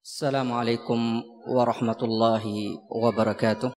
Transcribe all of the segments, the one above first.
السلام عليكم ورحمة الله وبركاته.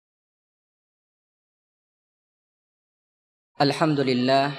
الحمد لله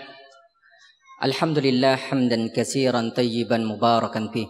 الحمد لله حمدا كثيرا طيبا مباركا فيه.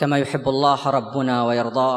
كما يحب الله ربنا ويرضى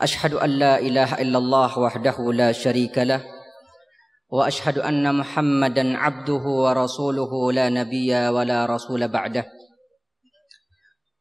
أشهد أن لا إله إلا الله وحده لا شريك له وأشهد أن محمدا عبده ورسوله لا نبي ولا رسول بعده.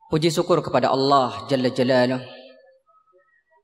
Puji syukur kepada Allah Jalla Jalaluh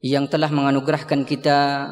yang telah menganugerahkan kita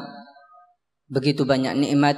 begitu banyak nikmat.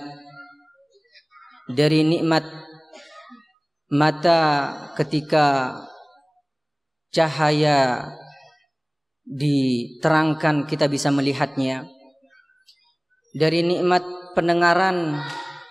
Dari nikmat mata ketika cahaya diterangkan kita bisa melihatnya. Dari nikmat pendengaran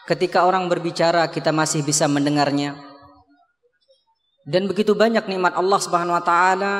ketika orang berbicara kita masih bisa mendengarnya dan begitu banyak nikmat Allah Subhanahu wa taala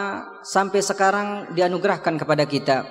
sampai sekarang dianugerahkan kepada kita.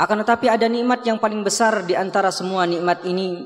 Akan tetapi ada nikmat yang paling besar di antara semua nikmat ini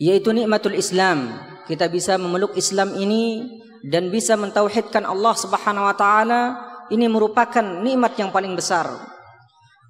yaitu nikmatul Islam. Kita bisa memeluk Islam ini dan bisa mentauhidkan Allah Subhanahu wa taala ini merupakan nikmat yang paling besar.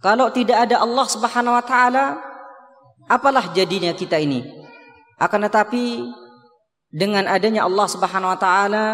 Kalau tidak ada Allah Subhanahu wa taala, apalah jadinya kita ini? Akan tetapi dengan adanya Allah Subhanahu wa taala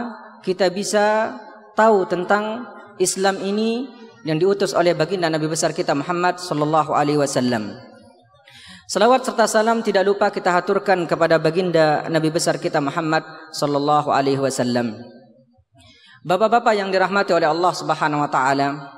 kita bisa tahu tentang Islam ini yang diutus oleh baginda Nabi besar kita Muhammad sallallahu alaihi wasallam. Salawat serta salam tidak lupa kita haturkan kepada baginda Nabi besar kita Muhammad sallallahu alaihi wasallam. Bapak-bapak yang dirahmati oleh Allah Subhanahu wa taala,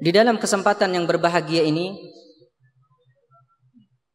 di dalam kesempatan yang berbahagia ini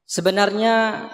sebenarnya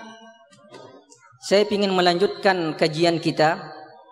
saya ingin melanjutkan kajian kita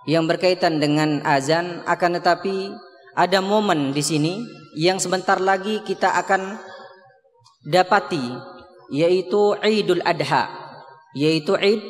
yang berkaitan dengan azan akan tetapi ada momen di sini yang sebentar lagi kita akan dapati yaitu Idul Adha yaitu Id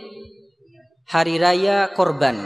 hari raya korban.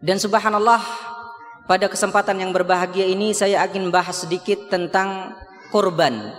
Dan subhanallah pada kesempatan yang berbahagia ini saya ingin bahas sedikit tentang korban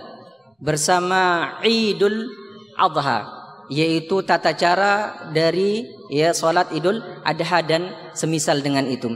bersama Idul Adha yaitu tata cara dari ya salat Idul Adha dan semisal dengan itu.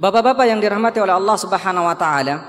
Bapak-bapak yang dirahmati oleh Allah Subhanahu wa taala,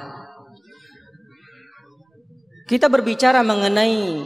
kita berbicara mengenai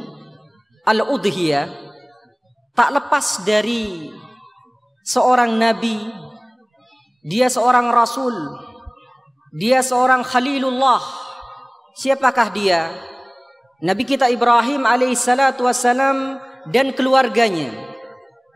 al-udhiyah tak lepas dari seorang nabi, dia seorang rasul, dia seorang khalilullah. Siapakah dia? Nabi kita Ibrahim alaihissalatu wassalam dan keluarganya.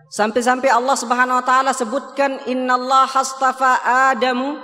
Sampai-sampai Allah Subhanahu wa taala sebutkan innallaha hastafa Adamu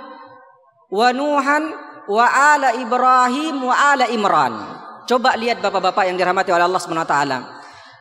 wa Nuhan wa ala Ibrahim wa ala Imran. Coba lihat Bapak-bapak yang dirahmati oleh Allah Subhanahu wa taala.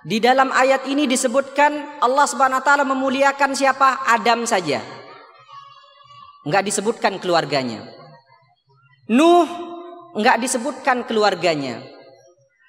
Di dalam ayat ini disebutkan Allah Subhanahu wa taala memuliakan siapa? Adam saja. Enggak disebutkan keluarganya. Nuh enggak disebutkan keluarganya.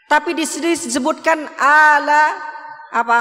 Tapi di sini disebutkan ala apa?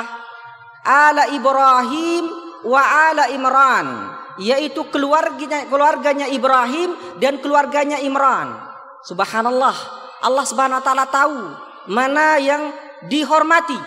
Ala Ibrahim wa ala Imran, yaitu keluarganya keluarganya Ibrahim dan keluarganya Imran. Subhanallah, Allah Subhanahu wa taala tahu mana yang dihormati.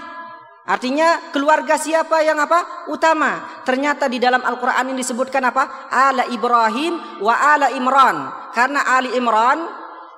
Artinya keluarga siapa yang apa? Utama. Ternyata di dalam Al-Qur'an ini disebutkan apa? Ala Ibrahim wa ala Imran. Karena Ali Imran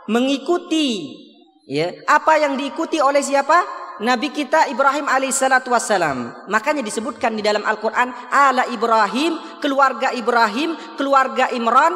mengikuti Ya, apa yang diikuti oleh siapa? Nabi kita Ibrahim alaihissalatu wassalam. Makanya disebutkan di dalam Al-Quran ala Ibrahim, keluarga Ibrahim, keluarga Imran.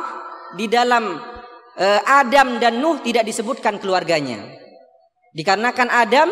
Di dalam uh, Adam dan Nuh tidak disebutkan keluarganya. Dikarenakan Adam,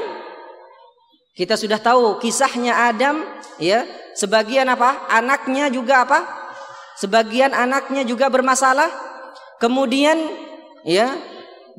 kita sudah tahu kisahnya Adam, ya. Sebagian apa? Anaknya juga apa? Sebagian anaknya juga bermasalah. Kemudian, ya,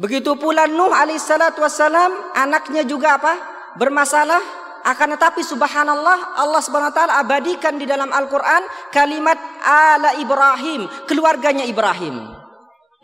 Begitu pula Nuh alaihissalatu wassalam anaknya juga apa? Bermasalah. Akan tetapi subhanallah Allah subhanahu wa ta'ala abadikan di dalam Al-Quran kalimat ala Ibrahim. Keluarganya Ibrahim.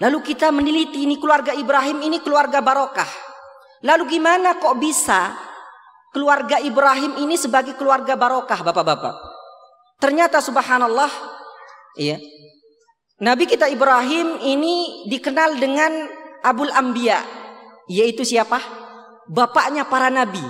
Lalu kita meneliti ini keluarga Ibrahim ini keluarga barokah. Lalu gimana kok bisa keluarga Ibrahim ini sebagai keluarga barokah bapak-bapak? Ternyata subhanallah. Iya. Nabi kita Ibrahim ini dikenal dengan Abul Ambia yaitu siapa? Bapaknya para nabi.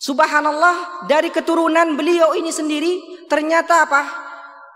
Subhanallah dari keturunan beliau ini sendiri ternyata apa?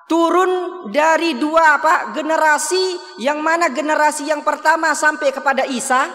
turun dari dua apa generasi yang mana generasi yang pertama sampai kepada Isa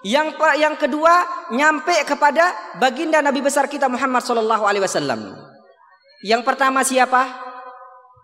yang yang kedua nyampe kepada baginda Nabi besar kita Muhammad sallallahu alaihi wasallam yang pertama siapa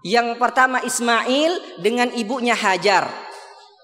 yang pertama Ismail dengan ibunya Hajar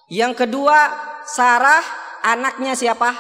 yang kedua Sarah anaknya siapa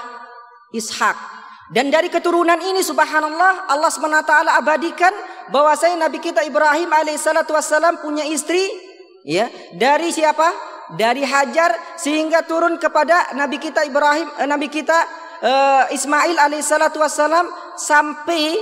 Ishak dan dari keturunan ini subhanallah Allah SWT abadikan bahwa saya Nabi kita Ibrahim alaihissalatu wassalam punya istri ya dari siapa? Dari Hajar sehingga turun kepada Nabi kita Ibrahim eh, Nabi kita uh, Ismail alaihissalatu wassalam sampai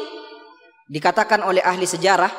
dikatakan oleh ahli sejarah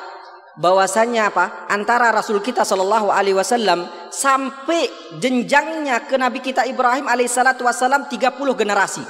bahwasanya apa antara Rasul kita Shallallahu Alaihi Wasallam sampai jenjangnya ke Nabi kita Ibrahim alaihissalatu wassalam 30 generasi.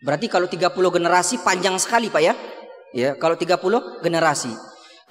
Berarti kalau 30 generasi panjang sekali Pak ya. Ya, kalau 30 generasi.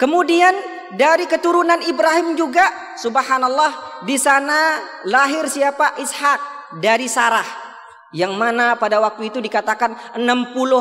Kemudian dari keturunan Ibrahim juga subhanallah di sana lahir siapa? Ishak dari Sarah. Yang mana pada waktu itu dikatakan 60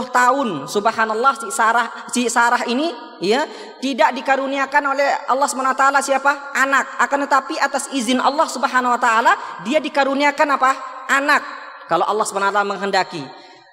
tahun subhanallah si Sarah si Sarah ini ya tidak dikaruniakan oleh Allah taala siapa? anak. Akan tetapi atas izin Allah Subhanahu wa taala dia dikaruniakan apa? anak. Kalau Allah Subhanahu wa taala menghendaki.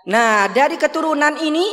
Nah, dari keturunan ini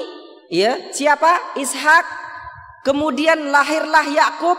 ya, siapa? Ishak. Kemudian lahirlah Yakub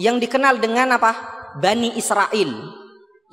yang dikenal dengan apa? Bani Israel.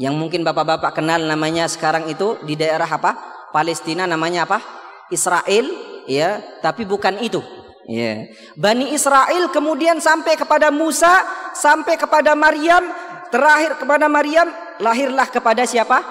Yang mungkin Bapak-bapak kenal namanya sekarang itu di daerah apa? Palestina namanya apa? Israel, ya, tapi bukan itu. Ya. Bani Israel kemudian sampai kepada Musa, sampai kepada Maryam, terakhir kepada Maryam, lahirlah kepada siapa?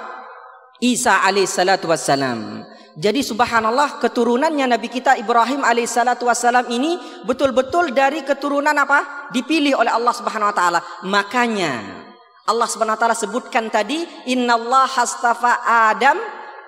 Isa alaihissalatu wassalam. Jadi subhanallah keturunannya Nabi kita Ibrahim alaihissalatu wassalam ini betul-betul dari keturunan apa? Dipilih oleh Allah subhanahu wa ta'ala. Makanya Allah ta'ala sebutkan tadi Allah hastafa Adam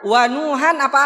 wa Nuhan apa?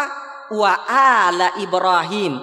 Wa ala Ibrahim.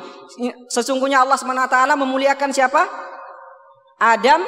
Sesungguhnya Allah ta'ala memuliakan siapa? Adam,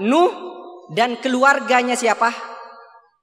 Nuh dan keluarganya siapa?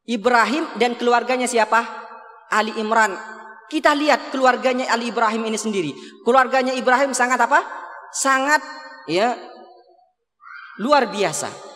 Ibrahim dan keluarganya siapa? Ali Imran kita lihat keluarganya Ali Ibrahim ini sendiri. Keluarganya Ibrahim sangat apa? Sangat ya luar biasa.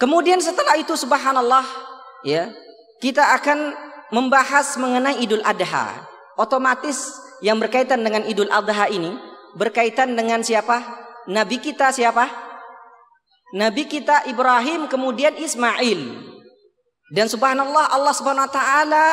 Kemudian setelah itu subhanallah ya, kita akan membahas mengenai Idul Adha. Otomatis yang berkaitan dengan Idul Adha ini berkaitan dengan siapa? Nabi kita siapa? Nabi kita Ibrahim kemudian Ismail. Dan subhanallah Allah Subhanahu wa taala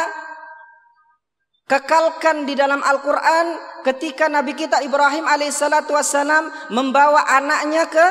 Kekalkan di dalam Al-Quran ketika Nabi kita Ibrahim alaihissalatu wassalam membawa anaknya ke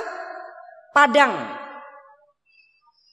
padang.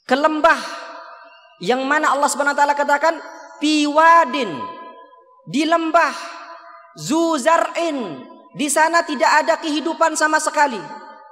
Ke lembah. Yang mana Allah subhanahu wa ta'ala katakan. Piwadin. Di lembah. Zuzar'in. Di sana tidak ada kehidupan sama sekali.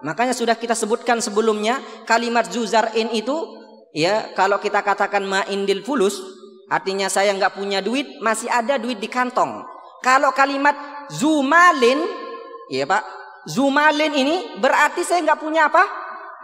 Makanya sudah kita sebutkan sebelumnya. Kalimat Zuzar'in itu. Ya kalau kita katakan ma'indil fulus Artinya saya nggak punya duit, masih ada duit di kantong. Kalau kalimat zumalin, ya pak, zumalin ini berarti saya nggak punya apa?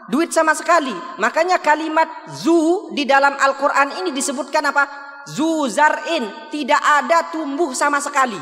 Duit sama sekali. Makanya kalimat zu di dalam Al-Quran ini disebutkan apa? Zuzarin, tidak ada tumbuh sama sekali.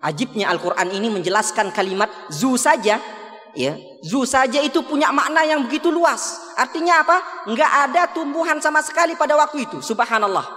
Ajibnya Al-Quran ini menjelaskan kalimat zu saja. Ya, zu saja itu punya makna yang begitu luas. Artinya apa? Nggak ada tumbuhan sama sekali pada waktu itu. Subhanallah.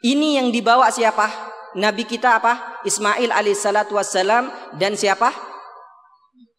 Ini yang dibawa siapa? Nabi kita apa? Ismail alaihissalatu wassalam dan siapa?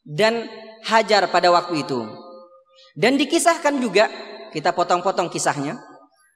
Dan Hajar pada waktu itu. Dan dikisahkan juga, kita potong-potong kisahnya.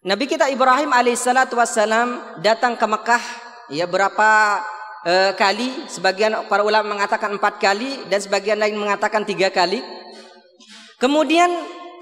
Nabi kita Ibrahim alaihissalatu wassalam datang ke Mekah ya berapa e, kali sebagian para ulama mengatakan empat kali dan sebagian lain mengatakan tiga kali kemudian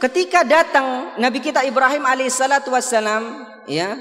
ketika datang Nabi kita Ibrahim alaihissalatu wassalam ya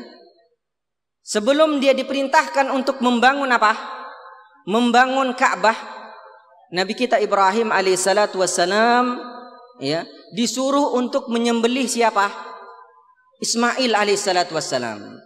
Sebelum dia diperintahkan untuk membangun apa? Membangun Ka'bah. Nabi kita Ibrahim alaihissalatu wassalam ya, disuruh untuk menyembelih siapa? Ismail alaihissalatu wassalam.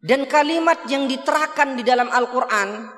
Dan kalimat yang diterahkan di dalam Al-Quran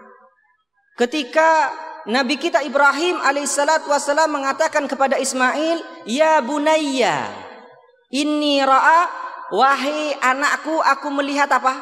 ketika Nabi kita Ibrahim alaihissalatu wassalam mengatakan kepada Ismail, Ya bunayya, ini ra'a, wahai anakku, aku melihat apa?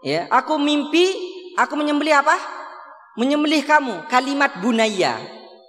Ya, aku mimpi, aku menyembelih apa? Menyembelih kamu. Kalimat bunaya.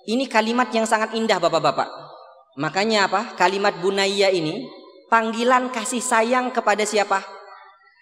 Ini kalimat yang sangat indah Bapak-bapak. Makanya apa? Kalimat bunaya ini panggilan kasih sayang kepada siapa?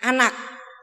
Anak.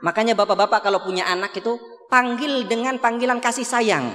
Makanya bapak-bapak kalau punya anak itu panggil dengan panggilan kasih sayang.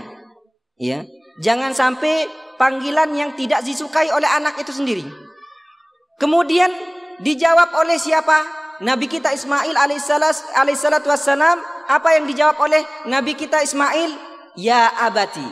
Ya. Jangan sampai panggilan yang tidak disukai oleh anak itu sendiri. Kemudian dijawab oleh siapa? Nabi kita Ismail alaihissalam wassalam. Apa yang dijawab oleh Nabi kita Ismail? Ya abati.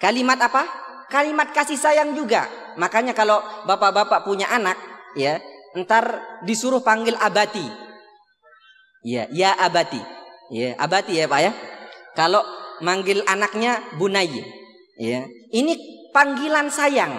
Kalimat apa? Kalimat kasih sayang juga. Makanya kalau bapak-bapak punya anak, ya, ntar disuruh panggil abati. Ya, ya abati. Ya, abati ya Pak ya. Kalau manggil anaknya bunai. Ya. Ini panggilan sayang.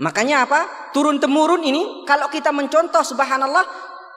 Makanya apa? Turun temurun ini kalau kita mencontoh subhanallah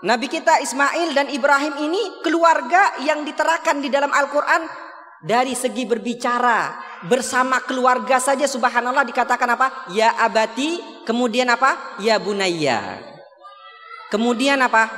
Nabi kita Ismail dan Ibrahim ini keluarga yang diterakan di dalam Al-Qur'an dari segi berbicara bersama keluarga saja subhanallah dikatakan apa? Ya abati, kemudian apa? Ya bunayya. Kemudian apa?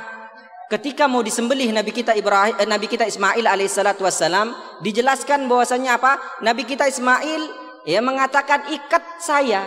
Ketika mau disembelih Nabi kita Ibrahim eh, Nabi kita Ismail alaihissalatu wassalam dijelaskan bahwasanya apa? Nabi kita Ismail ya mengatakan ikat saya.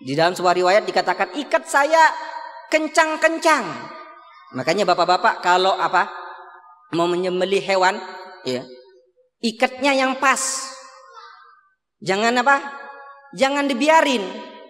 Di dalam sebuah riwayat dikatakan ikat saya kencang-kencang. Makanya bapak-bapak kalau apa? Mau menyembelih hewan ya Ikatnya yang pas. Jangan apa? Jangan dibiarin.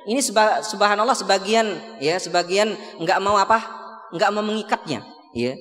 Ini subhanallah sebagian ya, sebagian nggak mau apa? nggak mau mengikatnya, ya.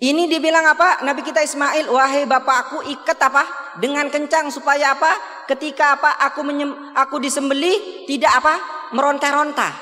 Ini dibilang apa? Nabi kita Ismail, wahai bapakku ikat apa? Dengan kencang supaya apa? Ketika apa? Aku menyem, aku disembelih tidak apa? Meronta-ronta.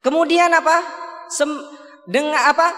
Kemudian apa? Sem, dengan apa?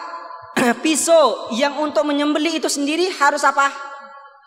Pisau yang untuk menyembelih itu sendiri harus apa?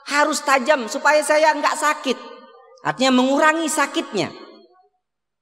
Harus tajam supaya saya nggak sakit. Artinya mengurangi sakitnya.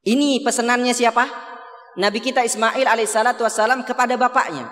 Ini pesanannya siapa? Nabi kita Ismail alaihissalatu wassalam kepada bapaknya.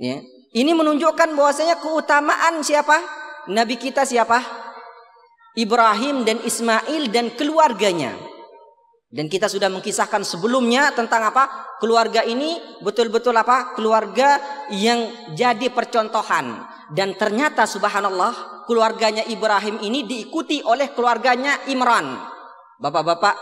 Ya. Ini menunjukkan bahwasanya keutamaan siapa? Nabi kita siapa? Ibrahim dan Ismail dan keluarganya. Dan kita sudah mengkisahkan sebelumnya tentang apa? Keluarga ini betul-betul apa? Keluarga yang jadi percontohan. Dan ternyata subhanallah keluarganya Ibrahim ini diikuti oleh keluarganya Imran. Bapak-bapak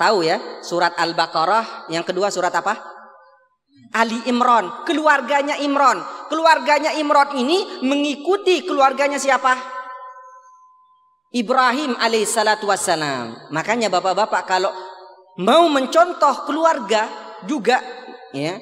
tahu ya, surat Al-Baqarah yang kedua surat apa? Ali Imran, keluarganya Imran. Keluarganya Imran ini mengikuti keluarganya siapa? Ibrahim alaihissalatu wassalam. Makanya bapak-bapak kalau mau mencontoh keluarga juga ya,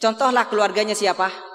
contohlah keluarganya siapa?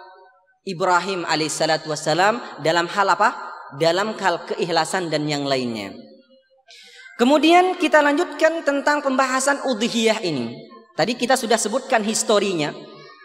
Ibrahim alaihissalatu wassalam dalam hal apa? dalam hal keikhlasan dan yang lainnya. Kemudian kita lanjutkan tentang pembahasan udhiyah ini. Tadi kita sudah sebutkan historinya,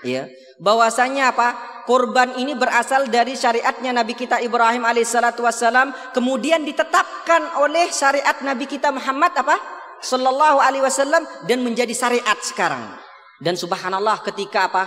ya. Bahwasanya apa? Korban ini berasal dari syariatnya Nabi kita Ibrahim alaihissalatu wassalam, kemudian ditetapkan oleh syariat Nabi kita Muhammad apa? Sallallahu alaihi wasallam dan menjadi syariat sekarang. Dan subhanallah ketika apa?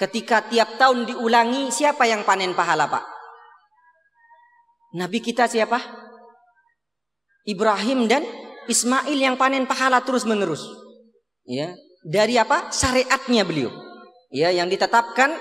Ketika tiap tahun diulangi, siapa yang panen pahala, Pak? Nabi kita siapa? Ibrahim dan Ismail yang panen pahala terus menerus. Ya, dari apa? Syariatnya beliau. Ya, yang ditetapkan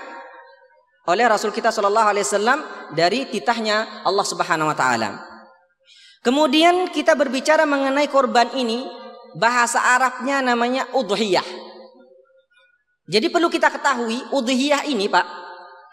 oleh Rasul kita Shallallahu Alaihi Wasallam dari titahnya Allah Subhanahu Wa Taala. Kemudian kita berbicara mengenai korban ini, bahasa Arabnya namanya udhiyah. Jadi perlu kita ketahui udhiyah ini, Pak.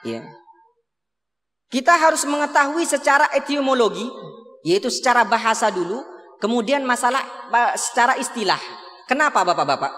Ya, kita harus mengetahui secara etimologi, yaitu secara bahasa dulu, kemudian masalah secara istilah. Kenapa Bapak-bapak?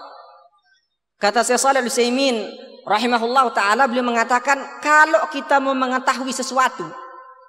Kata Syekh Al-Utsaimin rahimahullah taala beliau mengatakan kalau kita mau mengetahui sesuatu,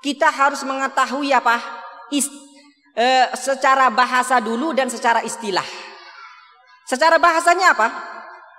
kita harus mengetahui apa? Ist, e, secara bahasa dulu dan secara istilah. Secara bahasanya apa?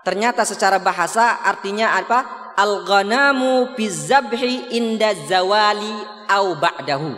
Ternyata secara bahasa artinya apa? al-ghanamu bizabhi inda zawali au ba'dahu.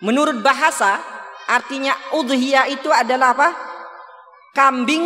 Menurut bahasa artinya udhiyah itu adalah apa? Kambing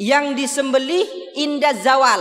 yang disembelih inda zawal.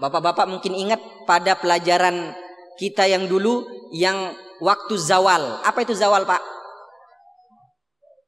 Bapak-bapak mungkin ingat pada pelajaran kita yang dulu yang waktu zawal. Apa itu zawal, Pak?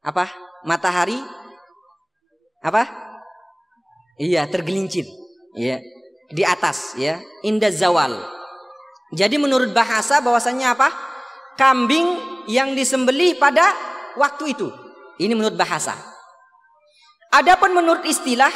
Apa? Matahari? Apa? Iya, tergelincir. Iya di atas ya indah zawal jadi menurut bahasa bahwasanya apa kambing yang disembelih pada waktu itu ini menurut bahasa Adapun menurut istilah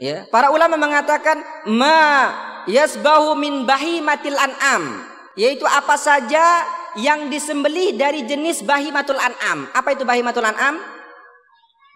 ya, para ulama mengatakan ma yasbahu min bahimatil an'am, yaitu apa saja yang disembelih dari jenis bahimatul an'am. Apa itu bahimatul an'am?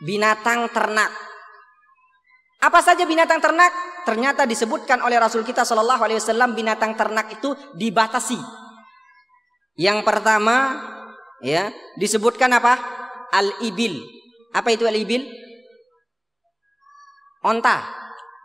Binatang ternak. Apa saja binatang ternak? Ternyata disebutkan oleh Rasul kita Shallallahu Alaihi Wasallam binatang ternak itu dibatasi. Yang pertama, ya disebutkan apa? Al ibil. Apa itu al ibil? Onta.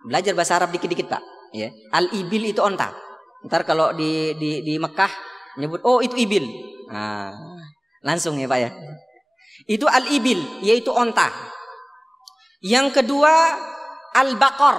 Belajar bahasa Arab dikit-dikit pak. Ya. Al ibil itu onta. Ntar kalau di di di Mekah nyebut oh itu ibil. Nah, langsung ya pak ya. Itu al ibil yaitu onta. Yang kedua al bakor.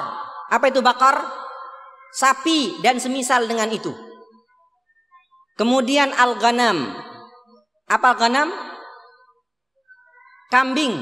Apa itu bakor? Sapi dan semisal dengan itu. Kemudian al ganam. Apa ganam? Kambing.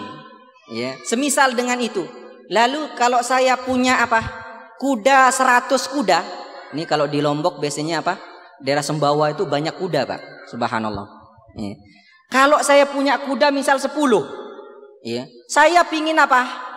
Ya, semisal dengan itu. Lalu kalau saya punya apa? Kuda 100 kuda. Ini kalau di Lombok biasanya apa? Daerah Sembawa itu banyak kuda, Pak. Subhanallah. Ya. Kalau saya punya kuda misal 10. Ya. Saya pingin apa?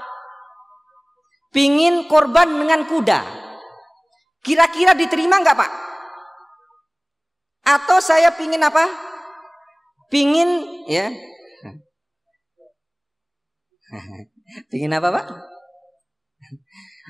Pingin korban dengan kuda. Kira-kira diterima nggak Pak? Atau saya pingin apa? Pingin ya. Pingin apa Pak?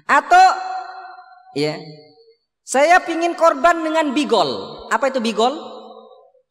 Atau ya, saya pingin korban dengan bigol. Apa itu bigol?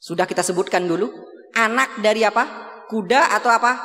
Sudah kita sebutkan dulu. Anak dari apa? Kuda atau apa?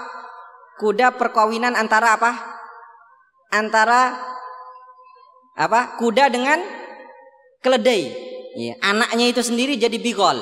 Kuda perkawinan antara apa? Antara apa? Kuda dengan keledai. Ya, anaknya itu sendiri jadi bigol.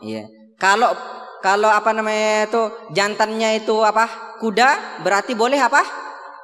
Ya. Kalau kalau apa namanya itu jantannya itu apa? Kuda berarti boleh apa?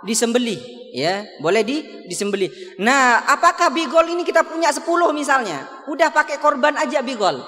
Disembelih ya boleh di disembelih nah apakah bigol ini kita punya 10 misalnya udah pakai korban aja bigol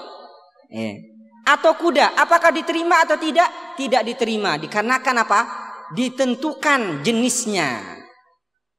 ya. atau kuda apakah diterima atau tidak tidak diterima dikarenakan apa ditentukan jenisnya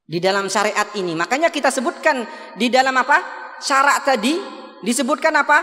di dalam syariat ini makanya kita sebutkan di dalam apa syarat tadi disebutkan apa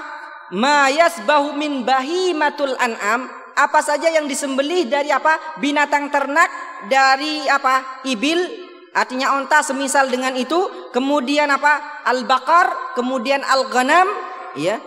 mayas bahu min bahimatul an'am apa saja yang disembelih dari apa binatang ternak dari apa ibil Artinya onta semisal dengan itu, kemudian apa? Al-bakar, kemudian al-ghanam, ya.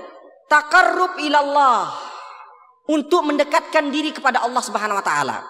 Takarrub ilallah. Untuk mendekatkan diri kepada Allah Subhanahu wa taala.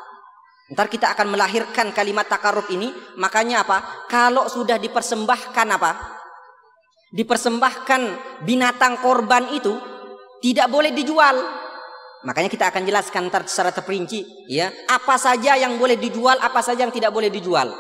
Ntar kita akan melahirkan kalimat takarrub ini, makanya apa? Kalau sudah dipersembahkan apa? Dipersembahkan binatang korban itu tidak boleh dijual. Makanya kita akan jelaskan ntar secara terperinci ya, apa saja yang boleh dijual, apa saja yang tidak boleh dijual.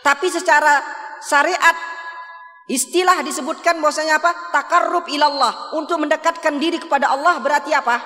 Tapi secara syariat istilah disebutkan bahwasanya apa? Takarrub ilallah. Untuk mendekatkan diri kepada Allah berarti apa?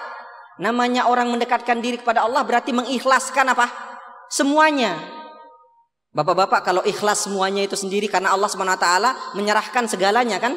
Namanya orang mendekatkan diri kepada Allah berarti mengikhlaskan apa? Semuanya. Bapak-bapak kalau ikhlas semuanya itu sendiri karena Allah SWT menyerahkan segalanya kan?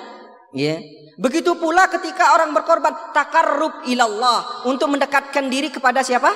Ya. Yeah. Begitu pula ketika orang berkorban takarrub ilallah untuk mendekatkan diri kepada siapa?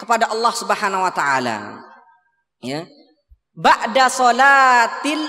Kepada Allah Subhanahu wa taala. Ya ba'da salatil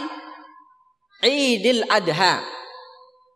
Idul Adha.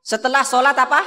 Setelah sholat apa?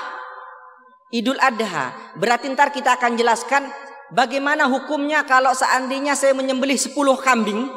Idul Adha. Berarti ntar kita akan jelaskan bagaimana hukumnya kalau seandainya saya menyembelih 10 kambing.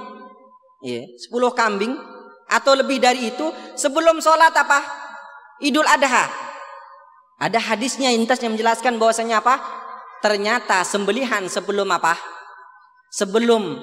Ya, 10 kambing atau lebih dari itu sebelum sholat apa? Idul Adha. Ada hadisnya intas yang menjelaskan bahwasanya apa? Ternyata sembelihan sebelum apa? Sebelum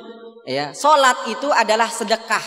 Ya, salat itu adalah sedekah.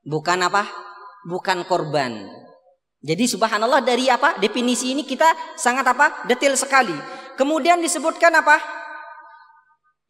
Bukan apa? Bukan korban. Jadi subhanallah dari apa? Definisi ini kita sangat apa? Detail sekali. Kemudian disebutkan apa?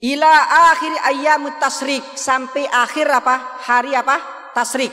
Ila akhir ayam tasrik sampai akhir apa? Hari apa? Tasrik.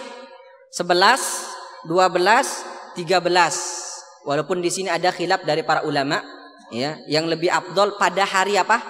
11, 12, 13. Walaupun di sini ada khilaf dari para ulama ya, yang lebih afdol pada hari apa?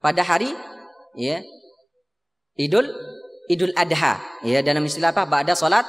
Pada hari ya Idul Idul Adha ya dalam istilah apa ba'da salat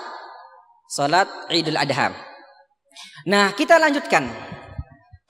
salat Idul Adha. Nah, kita lanjutkan.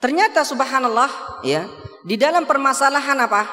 Ternyata subhanallah ya, di dalam permasalahan apa?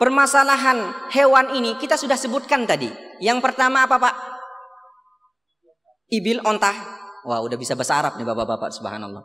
Permasalahan hewan ini kita sudah sebutkan tadi. Yang pertama apa, Pak? Ibil onta. Wah, udah bisa bahasa Arab nih Bapak-bapak subhanallah.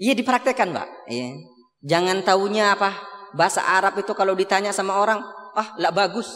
Iya dipraktekkan, Pak. Iya. Jangan taunya apa? Bahasa Arab itu kalau ditanya sama orang, ah lah bagus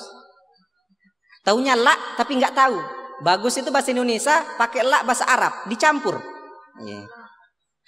Taunya la tapi nggak tahu. Bagus itu bahasa Indonesia, pakai la bahasa Arab, dicampur. Yeah.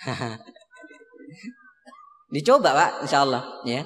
Dicoba pak, insya Allah. Ya.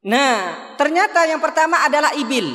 Nah, ternyata yang pertama adalah ibil,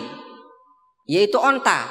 yaitu onta.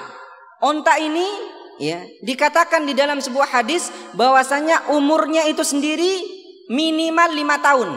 Onta ini ya dikatakan di dalam sebuah hadis bahwasanya umurnya itu sendiri minimal lima tahun.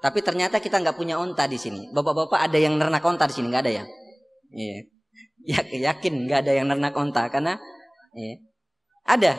Tapi ternyata kita nggak punya onta di sini. Bapak-bapak ada yang nernak onta di sini nggak ada ya? Iya. Ya, yakin nggak ada yang nernak onta karena ya, ada.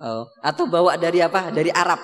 Oh, atau bawa dari apa? Dari Arab.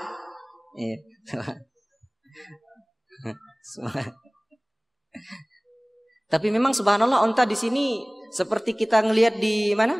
Iya. Tapi memang subhanallah onta di sini seperti kita ngelihat di mana?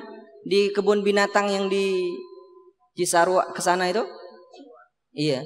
Di kebun binatang yang di Cisarua ke sana itu. Iya.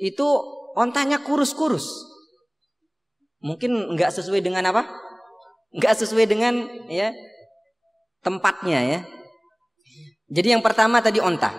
Itu ontanya kurus-kurus. Mungkin nggak sesuai dengan apa? Nggak sesuai dengan ya tempatnya ya. Jadi yang pertama tadi onta.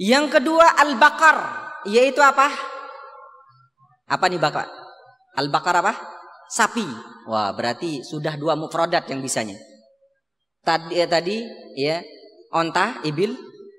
Yang kedua al-bakar, yaitu apa? Apa nih Bapak? Al-bakar apa? Sapi. Wah, berarti sudah dua mufradat yang bisanya. Tadi ya tadi ya onta, ibil,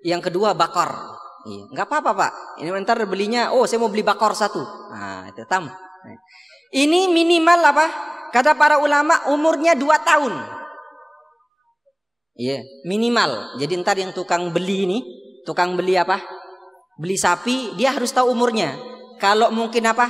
yang kedua bakar. Iya, nggak apa-apa pak. Ini ntar belinya, oh saya mau beli bakor satu. Nah itu tam. Ini minimal apa? Kata para ulama umurnya dua tahun. Iya, minimal. Jadi ntar yang tukang beli ini, tukang beli apa? Beli sapi, dia harus tahu umurnya. Kalau mungkin apa?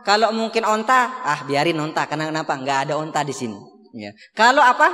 Kalau mungkin onta, ah biarin onta. Karena kenapa? Nggak ada onta di sini. Ya. Kalau apa?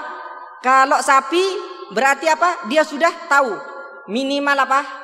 Kalau sapi, berarti apa? Dia sudah tahu minimal apa?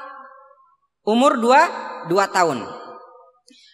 umur dua, dua tahun.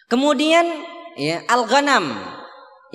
Kemudian ya, al-ghanam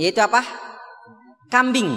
yaitu apa? Kambing.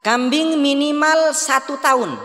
Kambing minimal satu tahun.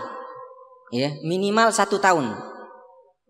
Ya, minimal satu tahun.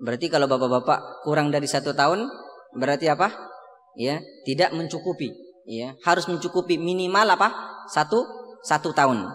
Berarti kalau bapak-bapak kurang dari satu tahun, berarti apa? Ya, tidak mencukupi. Ya, harus mencukupi minimal apa? Satu satu tahun.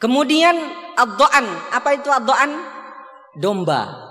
Kemudian ad apa itu ad Domba.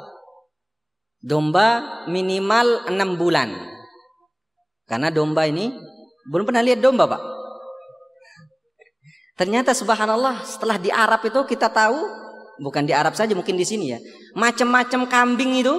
Domba minimal enam bulan. Karena domba ini belum pernah lihat domba, Pak. Ternyata subhanallah setelah di Arab itu kita tahu bukan di Arab saja mungkin di sini ya. Macam-macam kambing itu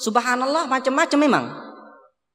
subhanallah macam-macam memang.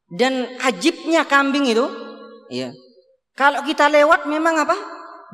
Dan ajibnya kambing itu ya. Kalau kita lewat memang apa?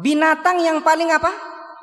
Binatang yang paling apa?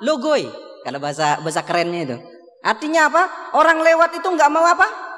Logoi. Kalau bahasa bahasa kerennya itu. Artinya apa? Orang lewat itu nggak mau apa?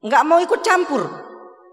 nggak mau ikut campur.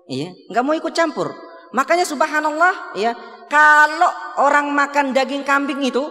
Iya, nggak mau ikut campur. Makanya subhanallah, ya, kalau orang makan daging kambing itu,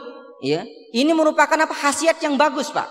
ya, ini merupakan apa? khasiat yang bagus, Pak.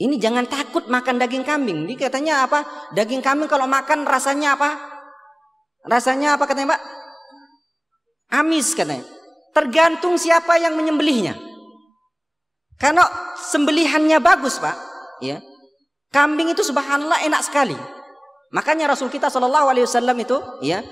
Ini jangan takut makan daging kambing. Ini katanya apa? Daging kambing kalau makan rasanya apa? Rasanya apa katanya, Pak? Amis katanya. Tergantung siapa yang menyembelihnya. Karena sembelihannya bagus, Pak. Ya. Kambing itu subhanallah enak sekali. Makanya Rasul kita Shallallahu Alaihi Wasallam itu, ya,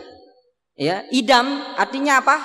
ya, idam artinya apa?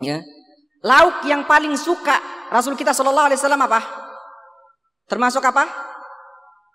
Ya, lauk yang paling suka Rasul kita Shallallahu Alaihi Wasallam apa? Termasuk apa?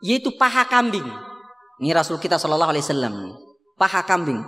Yaitu paha kambing. Ini Rasul kita Shallallahu Alaihi Wasallam, paha kambing.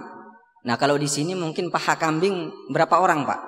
Nah kalau di sini mungkin paha kambing berapa orang pak?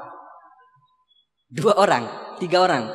Dua orang, tiga orang.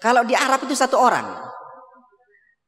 Kalau di Arab itu satu orang.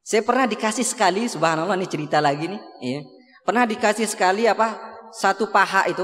Saya pernah dikasih sekali, subhanallah ini cerita lagi nih, ya. Pernah dikasih sekali apa? Satu paha itu.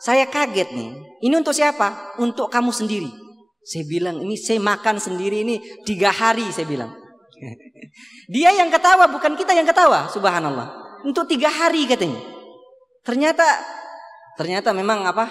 Saya kaget nih. Ini untuk siapa? Untuk kamu sendiri. Saya bilang ini saya makan sendiri ini tiga hari saya bilang. Dia yang ketawa bukan kita yang ketawa, subhanallah. Untuk tiga hari katanya. Ternyata ternyata memang apa?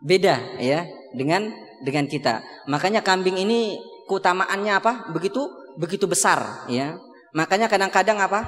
Beda ya dengan dengan kita. Makanya kambing ini keutamaannya apa? Begitu begitu besar ya. Makanya kadang-kadang apa?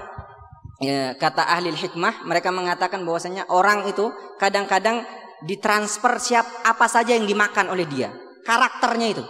Ya, kata ahli hikmah mereka mengatakan bahwasanya orang itu kadang-kadang ditransfer siap apa saja yang dimakan oleh dia. Karakternya itu.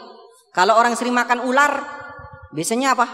Kalau orang sering makan ular, biasanya apa?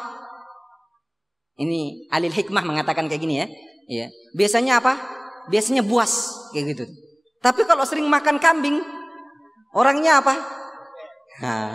Ini ahli hikmah mengatakan kayak gini ya. Iya. Biasanya apa? Biasanya buas kayak gitu. Tapi kalau sering makan kambing, orangnya apa? Nah,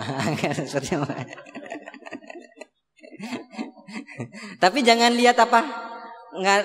tapi jangan lihat apa?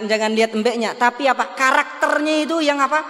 Jangan lihat embeknya, tapi apa? Karakternya itu yang apa?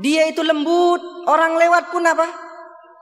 Dia itu lembut, orang lewat pun apa?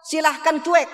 Silahkan cuek.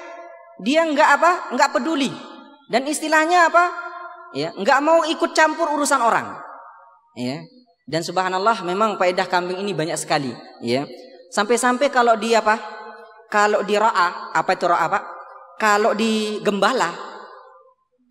dia nggak apa? nggak peduli. Dan istilahnya apa? Ya, nggak mau ikut campur urusan orang. Ya. Dan subhanallah memang faedah kambing ini banyak sekali, ya. Sampai-sampai kalau dia apa? Kalau di roa, apa itu roa, Pak? Kalau di gembala,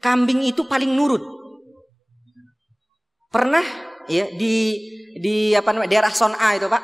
kambing itu paling nurut. Pernah ya di di apa namanya daerah Son'a itu, Pak.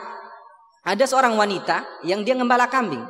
Ada seorang wanita yang dia gembala kambing.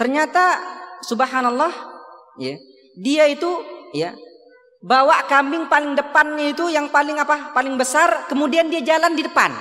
Ternyata subhanallah ya, dia itu ya bawa kambing paling depannya itu yang paling apa? Paling besar, kemudian dia jalan di depan.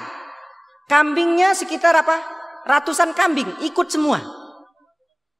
Kambingnya sekitar apa? Ratusan kambing ikut semua.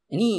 Ini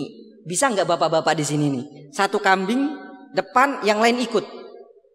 bisa nggak bapak-bapak di sini nih? Satu kambing depan, yang lain ikut.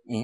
Ya.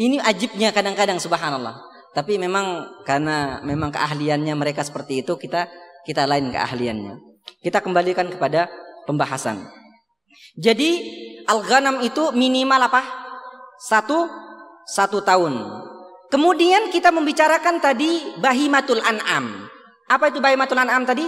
Ini ajibnya kadang-kadang subhanallah. Tapi memang karena memang keahliannya mereka seperti itu, kita kita lain keahliannya. Kita kembalikan kepada pembahasan. Jadi al-ghanam itu minimal apa? Satu satu tahun. Kemudian kita membicarakan tadi bahimatul an'am. Apa itu bahimatul an'am tadi?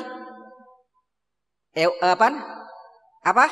Eh, apa? Apa?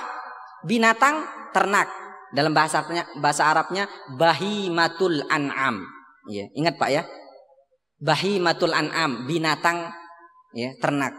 Binatang ternak. Dalam bahasa Arabnya, bahasa Arabnya bahimatul an'am. Ya, ingat Pak ya. Bahimatul an'am, binatang ya, ternak.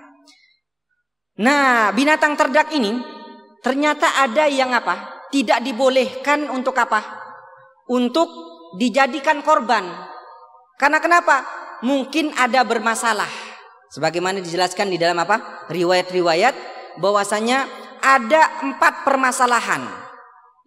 Nah, binatang ternak ini ternyata ada yang apa? Tidak dibolehkan untuk apa? Untuk dijadikan korban. Karena kenapa? Mungkin ada bermasalah. Sebagaimana dijelaskan di dalam apa? Riwayat-riwayat bahwasanya ada empat permasalahan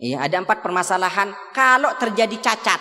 Iya, ada empat permasalahan kalau terjadi cacat.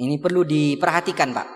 Ini perlu diperhatikan, Pak.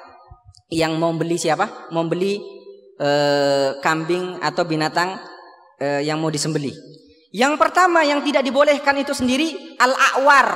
Yang mau beli siapa? Mau beli eh, kambing atau binatang eh, yang mau disembeli. Yang pertama yang tidak dibolehkan itu sendiri al-a'war.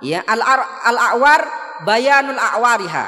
Ya, al-a'war bayanul a'wariha.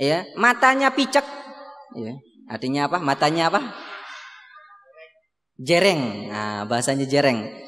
Ya, matanya picek. Ya, artinya apa? Matanya apa? Jereng. Nah, bahasanya jereng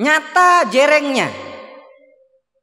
nyata jerengnya.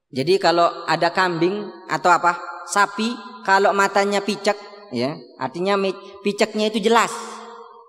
Jadi kalau ada kambing atau apa sapi, kalau matanya picek, ya artinya piceknya itu jelas,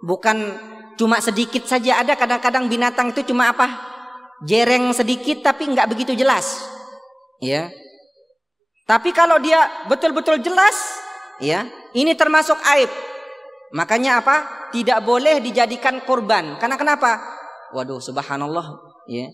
bukan cuma sedikit saja. Ada kadang-kadang binatang itu cuma apa jereng sedikit tapi nggak begitu jelas, ya. Tapi kalau dia betul-betul jelas, ya ini termasuk aib. Makanya apa? Tidak boleh dijadikan korban. Karena kenapa? Waduh, subhanallah, ya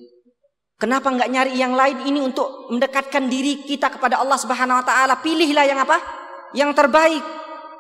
Kenapa nggak nyari yang lain ini untuk mendekatkan diri kita kepada Allah Subhanahu wa taala? Pilihlah yang apa? Yang terbaik.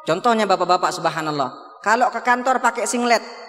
Contohnya Bapak-bapak subhanallah, kalau ke kantor pakai singlet.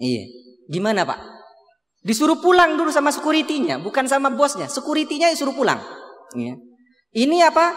Iya. Gimana, Pak? Disuruh pulang dulu sama sekuritinya, bukan sama bosnya. Sekuritinya disuruh pulang. Iya. Ini apa?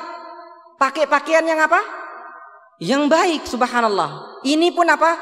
Pakai pakaian yang apa? Yang baik, subhanallah. Ini pun apa?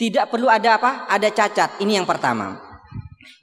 Tidak perlu ada apa? Ada cacat. Ini yang pertama.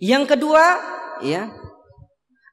Yang kedua, ya.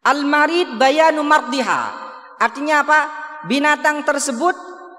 Al-marid bayanu mardiha. Artinya apa? Binatang tersebut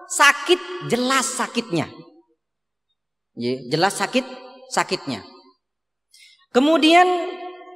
sakit, jelas sakitnya. Ya, jelas sakit sakitnya. Kemudian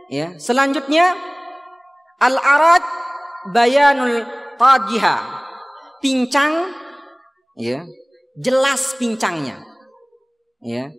ya, selanjutnya al-arad bayanul tajiha. Pincang ya, jelas pincangnya. Ya,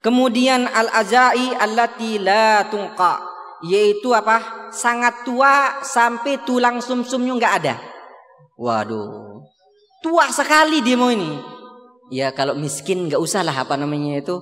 Kemudian al-azai allati la tungqa yaitu apa? Sangat tua sampai tulang sumsumnya nggak ada. Waduh. Tua sekali mau ini. Ya kalau miskin nggak usah lah apa namanya itu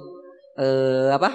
eh, apa?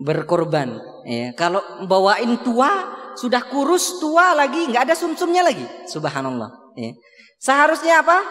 berkorban. Ya, kalau bawain tua sudah kurus tua lagi nggak ada sumsumnya lagi. Subhanallah. Ya. Seharusnya apa?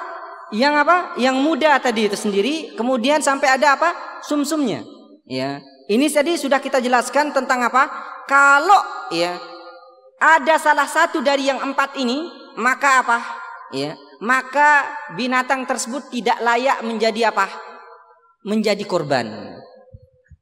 Yang apa? Yang muda tadi itu sendiri, kemudian sampai ada apa? sumsumnya. Ya. Ini tadi sudah kita jelaskan tentang apa? Kalau ya ada salah satu dari yang empat ini, maka apa? Ya, maka binatang tersebut tidak layak menjadi apa? Menjadi korban.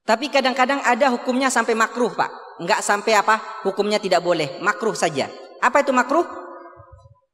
Tapi kadang-kadang ada hukumnya sampai makruh, Pak. Enggak sampai apa? Hukumnya tidak boleh, makruh saja. Apa itu makruh?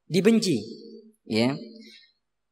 Dibenci. Ya.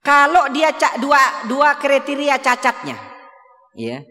Kalau dia cak dua dua kriteria cacatnya. Ya.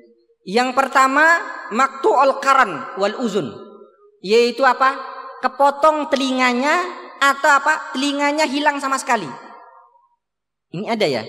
Yang pertama al karan wal uzun. Yaitu apa? Kepotong telinganya atau apa? Telinganya hilang sama sekali. Ini ada ya?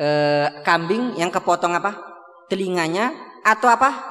E, kambing yang kepotong apa? Telinganya atau apa?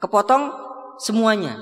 kepotong semuanya.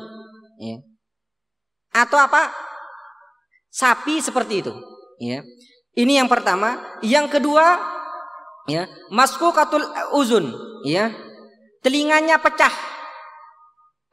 Ya. Atau apa? Sapi seperti itu. Ya. Ini yang pertama. Yang kedua, ya, katul uzun, ya. Telinganya pecah.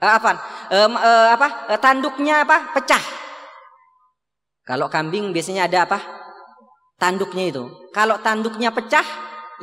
Eh, apa? Eh, eh, apa? Eh, tanduknya apa? Pecah. Kalau kambing biasanya ada apa? Tanduknya itu. Kalau tanduknya pecah,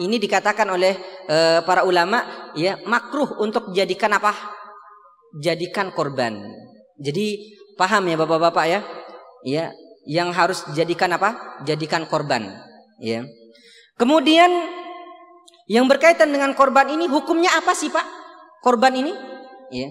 ini dikatakan oleh eh, para ulama ya makruh untuk jadikan apa? Jadikan korban. Jadi paham ya Bapak-bapak ya? Ya, yang harus jadikan apa? Jadikan korban, ya. Kemudian yang berkaitan dengan korban ini hukumnya apa sih, Pak? Korban ini? Ya.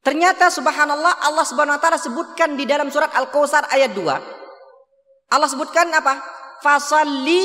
Ternyata subhanallah Allah Subhanahu wa taala sebutkan di dalam surat Al-Kautsar ayat 2. Allah sebutkan apa? Fasalli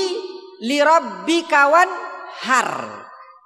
li rabbika har.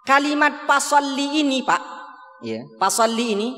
Kalimat fasalli ini, Pak, ya, fasalli ini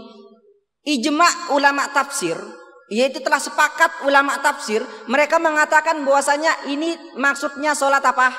ijma ulama tafsir yaitu telah sepakat ulama tafsir mereka mengatakan bahwasanya ini maksudnya sholat apa?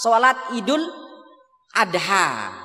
Sholat idul adha.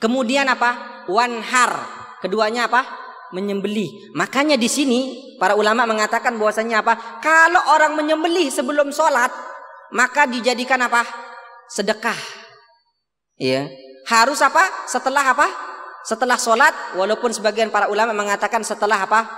Kemudian apa? Wanhar. Keduanya apa? Menyembelih. Makanya di sini para ulama mengatakan bahwasanya apa? Kalau orang menyembelih sebelum sholat maka dijadikan apa sedekah ya harus apa setelah apa setelah sholat walaupun sebagian para ulama mengatakan setelah apa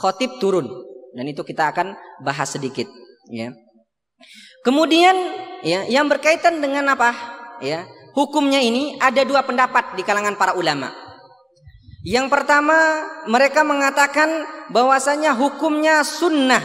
khotib turun dan itu kita akan bahas sedikit ya. Kemudian ya yang berkaitan dengan apa? Ya, hukumnya ini ada dua pendapat di kalangan para ulama. Yang pertama, mereka mengatakan bahwasanya hukumnya sunnah.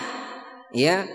Ya.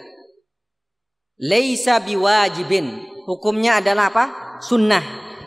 Laisa biwajibin. Hukumnya adalah apa? Sunnah.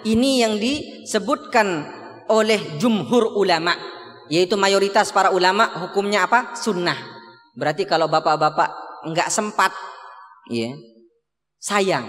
Ini yang disebutkan oleh jumhur ulama yaitu mayoritas para ulama hukumnya apa? Sunnah. Berarti kalau bapak-bapak nggak sempat, ya sayang,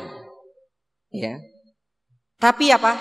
ya. Tapi apa?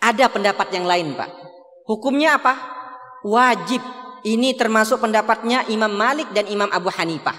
Ada pendapat yang lain, Pak. Hukumnya apa? Wajib. Ini termasuk pendapatnya Imam Malik dan Imam Abu Hanifah.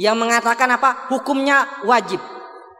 Yang mengatakan apa? Hukumnya wajib.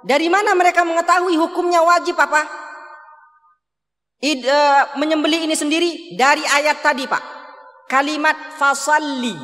Dari mana mereka mengetahui hukumnya wajib apa? Id, uh, menyembeli ini sendiri dari ayat tadi Pak. Kalimat fasalli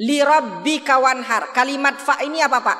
li rabbi kawanhar. Kalimat fa ini apa Pak?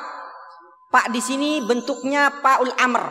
Pak di sini bentuknya paul amr.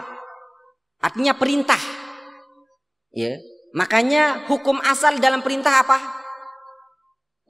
Artinya perintah. Ya. Makanya hukum asal dalam perintah apa?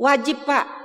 Wajib Pak.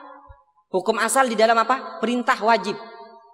Hukum asal di dalam apa? Perintah wajib.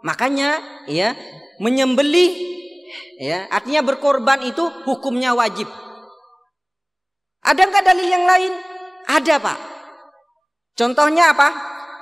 Makanya ya menyembelih ya artinya berkorban itu hukumnya wajib. Ada nggak dalil yang lain? Ada pak. Contohnya apa?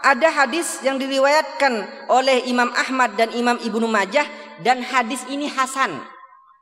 Ada hadis yang diriwayatkan oleh Imam Ahmad dan Imam Ibnu Majah dan hadis ini hasan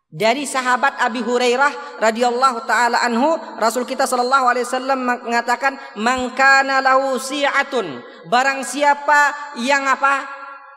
dari sahabat Abi Hurairah radhiyallahu taala anhu Rasul kita sallallahu alaihi wasallam mengatakan mangkana lahu si'atun. Barang siapa yang apa?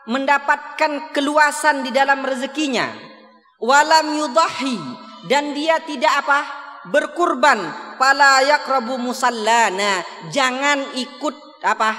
Mendapatkan keluasan di dalam rezekinya. Walam yudahi dan dia tidak apa? Berkurban. Fala yaqrabu musallana. Jangan ikut apa?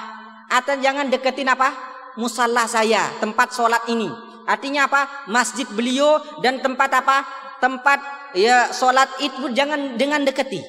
Atau jangan deketin apa? Musalla saya tempat sholat ini artinya apa masjid beliau dan tempat apa tempat ya sholat itu jangan dengan deketi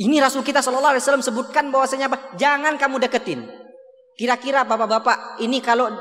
ini Rasul kita Shallallahu Alaihi Wasallam sebutkan bahwasanya apa jangan kamu deketin kira-kira bapak-bapak ini kalau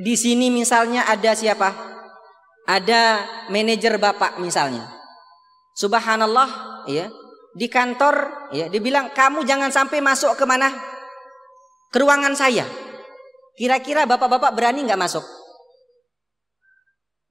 di sini misalnya ada siapa ada manajer bapak misalnya Subhanallah, ya. Di kantor, ya, dibilang kamu jangan sampai masuk ke mana? Ke ruangan saya. Kira-kira bapak-bapak berani nggak masuk?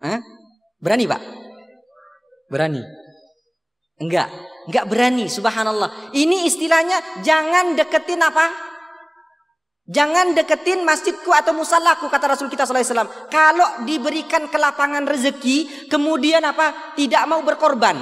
Hah? Berani pak? Berani? Enggak, enggak berani. Subhanallah. Ini istilahnya jangan deketin apa? Jangan deketin masjidku atau musallaku kata Rasul kita SAW. Kalau diberikan kelapangan rezeki, kemudian apa? Tidak mau berkorban.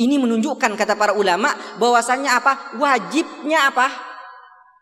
Ini menunjukkan kata para ulama bahwasannya apa? Wajibnya apa?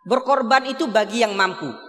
Berkorban itu bagi yang mampu.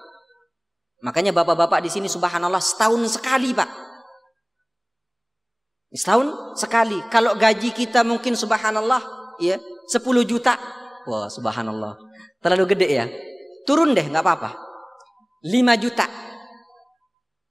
Makanya bapak-bapak di sini subhanallah setahun sekali, Pak. Setahun sekali. Kalau gaji kita mungkin subhanallah ya 10 juta. Wah, subhanallah. Terlalu gede ya. Turun deh, nggak apa-apa. 5 juta.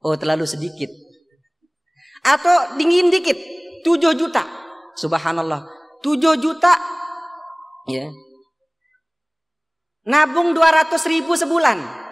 Oh, terlalu sedikit. Atau dingin dikit, 7 juta. Subhanallah. 7 juta ya. Nabung 200 ribu sebulan.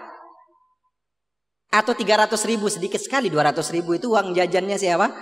Atau 300 ribu sedikit sekali 200 ribu itu uang jajannya siapa?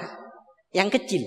Yang kecil.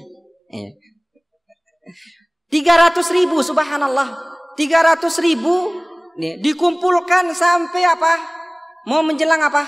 Ya. 300 ribu subhanallah. 300 ribu nih, dikumpulkan sampai apa? Mau menjelang apa?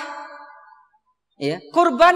Ya, kurban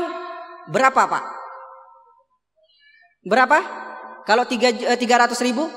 berapa pak? Berapa? Kalau 3, 300 eh, ribu?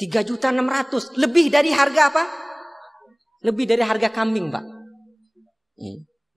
3 juta 600. Lebih dari harga apa? Lebih dari harga kambing pak.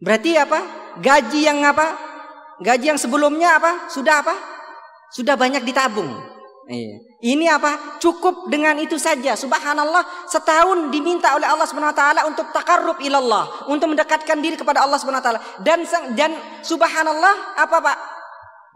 Berarti apa? Gaji yang apa? Gaji yang sebelumnya apa? Sudah apa? Sudah banyak ditabung. Iya. Ini apa? Cukup dengan itu saja. Subhanallah, setahun diminta oleh Allah Subhanahu wa taala untuk takarrub ilallah, untuk mendekatkan diri kepada Allah Subhanahu wa taala. Dan dan subhanallah apa, Pak?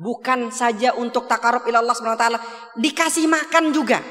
Bukan saja untuk takarrub ilallah Subhanahu wa taala, dikasih makan juga.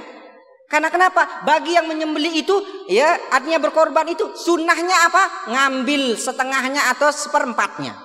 Karena kenapa? Bagi yang menyembeli itu, ya artinya berkorban itu, sunnahnya apa? Ngambil setengahnya atau seperempatnya.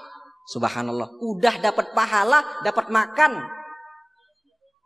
Subhanallah, udah dapat pahala, dapat makan,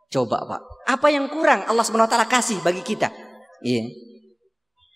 Coba Pak, apa yang kurang Allah SWT kasih bagi kita? Iya.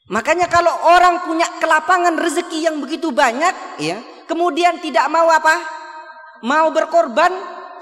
Makanya kalau orang punya kelapangan rezeki yang begitu banyak, ya, kemudian tidak mau apa? Mau berkorban,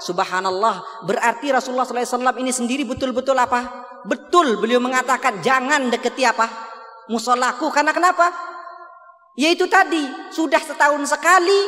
subhanallah, berarti Rasulullah SAW ini sendiri betul-betul apa? Betul beliau mengatakan jangan deketi apa? Musolaku karena kenapa? Yaitu tadi sudah setahun sekali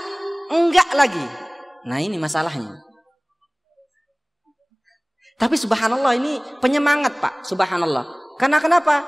enggak lagi. Nah ini masalahnya. Tapi subhanallah ini penyemangat Pak, subhanallah. Karena kenapa?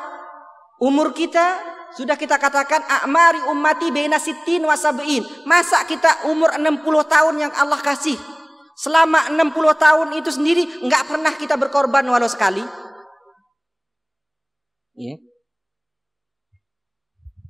Umur kita sudah kita katakan a'mari ummati baina sittin wa sab'in. Masa kita umur 60 tahun yang Allah kasih? Selama 60 tahun itu sendiri nggak pernah kita berkorban walau sekali. Ya.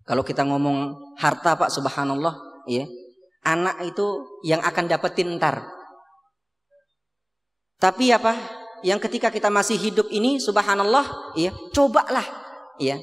Kalau kita ngomong harta Pak subhanallah, ya. Anak itu yang akan dapetin ntar. Tapi apa? yang ketika kita masih hidup ini subhanallah ya cobalah ya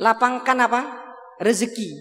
lapangkan apa rezeki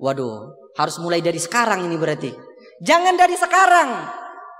waduh harus mulai dari sekarang ini berarti jangan dari sekarang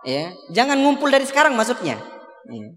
ya jangan ngumpul dari sekarang maksudnya ya.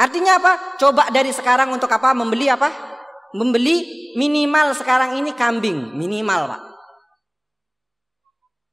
artinya apa coba dari sekarang untuk apa membeli apa membeli minimal sekarang ini kambing minimal pak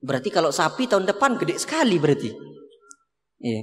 berarti kalau sapi tahun depan gede sekali berarti ya.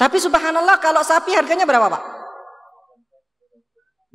Tapi subhanallah kalau sapi harganya berapa Pak?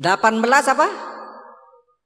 18 apa?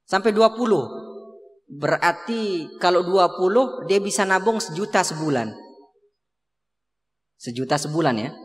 Sampai 20. Berarti kalau 20 dia bisa nabung sejuta sebulan. Sejuta sebulan ya.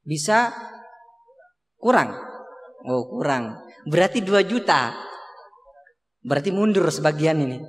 Bisa kurang. Oh kurang. Berarti 2 juta. Berarti mundur sebagian ini.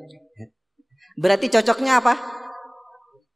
Berarti cocoknya apa?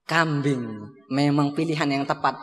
Kambing. Memang pilihan yang tepat.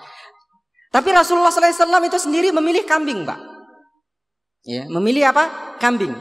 Tapi Rasulullah SAW itu sendiri memilih kambing, Pak. Ya, memilih apa? Kambing.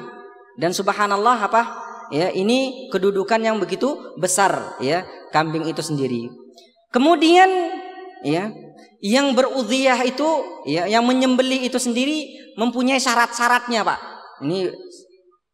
Dan subhanallah apa? Ya, ini kedudukan yang begitu besar, ya, kambing itu sendiri. Kemudian, ya, yang berudhiyah itu, ya, yang menyembelih itu sendiri mempunyai syarat-syaratnya, Pak. Ini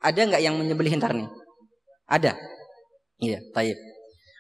ada nggak yang menyembelih ntar nih? Ada. Iya, baik.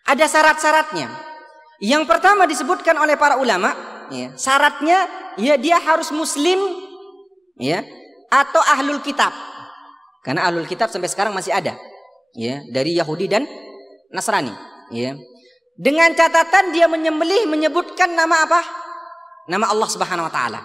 Ada syarat-syaratnya. Yang pertama disebutkan oleh para ulama, ya, syaratnya ya dia harus muslim ya atau ahlul kitab. Karena ahlul kitab sampai sekarang masih ada ya dari Yahudi dan Nasrani ya. Dengan catatan dia menyembelih menyebutkan nama apa? Nama Allah Subhanahu wa taala.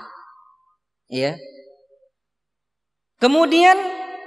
Ya. Kemudian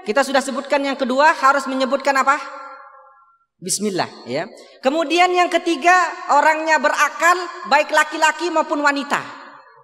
kita sudah sebutkan yang kedua harus menyebutkan apa? Bismillah ya. Kemudian yang ketiga orangnya berakal baik laki-laki maupun wanita.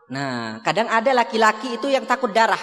Nah, kadang ada laki-laki itu yang takut darah.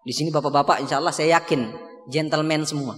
Di sini bapak-bapak insya Allah saya yakin gentleman semua.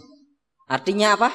Artinya apa?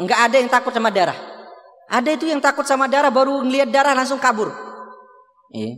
Enggak ada yang takut sama darah. Ada itu yang takut sama darah baru ngelihat darah langsung kabur. Ya.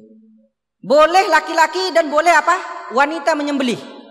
Boleh laki-laki dan boleh apa? Wanita menyembelih.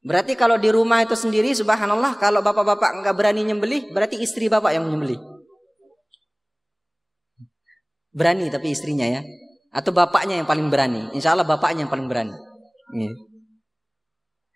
Berarti kalau di rumah itu sendiri subhanallah kalau bapak-bapak nggak berani nyembelih berarti istri bapak yang menyembelih. Berani tapi istrinya ya. Atau bapaknya yang paling berani. Insya Allah bapaknya yang paling berani.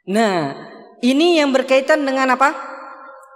Nah ini yang berkaitan dengan apa?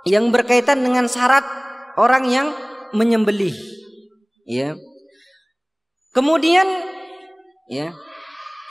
Yang berkaitan dengan syarat orang yang menyembelih. Ya. Kemudian ya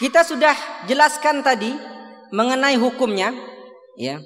kita sudah jelaskan tadi mengenai hukumnya, ya.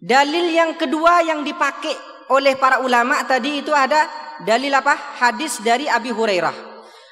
Dalil yang kedua yang dipakai oleh para ulama tadi itu ada dalil apa? Hadis dari Abi Hurairah.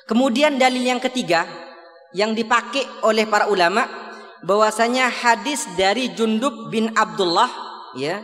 Kemudian dalil yang ketiga yang dipakai oleh para ulama bahwasanya hadis dari Jundub bin Abdullah ya.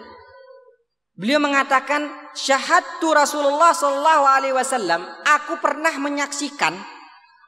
Beliau mengatakan syahadtu Rasulullah sallallahu alaihi wasallam, aku pernah menyaksikan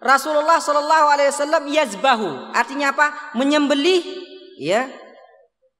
Rasulullah sallallahu alaihi wasallam yazbahu. Artinya apa? Menyembelih ya.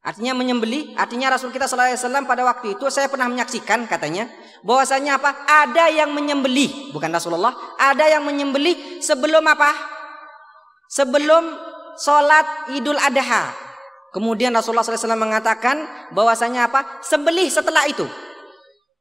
Artinya menyembelih, artinya Rasul kita sallallahu alaihi wasallam pada waktu itu saya pernah menyaksikan katanya bahwasanya apa? Ada yang menyembelih, bukan Rasulullah, ada yang menyembelih sebelum apa? Sebelum sholat Idul Adha. Kemudian Rasulullah SAW mengatakan bahwasanya apa? Sembelih setelah itu.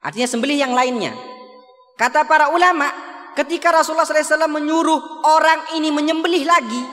Artinya sembelih yang lainnya. Kata para ulama, ketika Rasulullah SAW menyuruh orang ini menyembelih lagi,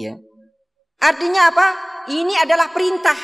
ya, artinya apa? Ini adalah perintah.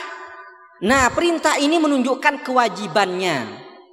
Nah, perintah ini menunjukkan kewajibannya.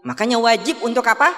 Makanya wajib untuk apa?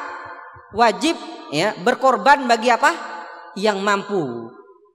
Wajib ya berkorban bagi apa? Yang mampu.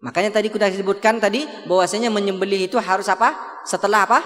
Makanya tadi sudah disebutkan tadi bahwasanya menyembelih itu harus apa? Setelah apa?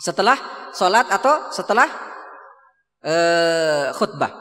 Setelah sholat atau setelah uh, khutbah.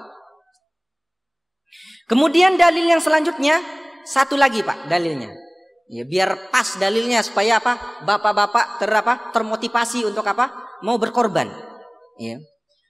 Kemudian dalil yang selanjutnya satu lagi pak dalilnya. Ya, biar pas dalilnya supaya apa? Bapak-bapak terapa termotivasi untuk apa? Mau berkorban. Ya.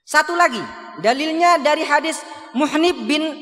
Satu lagi, dalilnya dari hadis Muhnib bin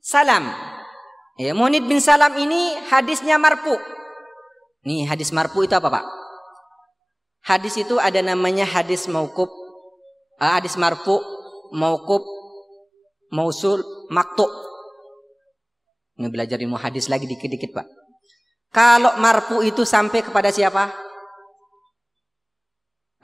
Salam. Ya, Muhnib bin Salam ini hadisnya marfu. Nih, hadis marfu itu apa, Pak? Hadis itu ada namanya hadis mauquf, uh, hadis marfu, mauquf, mausul, maktu. Ini belajar ilmu hadis lagi dikit-dikit, Pak. Kalau marfu itu sampai kepada siapa?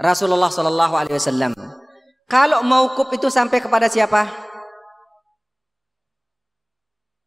Rasulullah Shallallahu Alaihi Wasallam. Kalau mauquf itu sampai kepada siapa?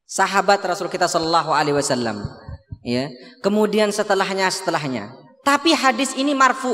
Sahabat Rasul kita Shallallahu Alaihi Wasallam. Ya. Kemudian setelahnya setelahnya. Tapi hadis ini marfu.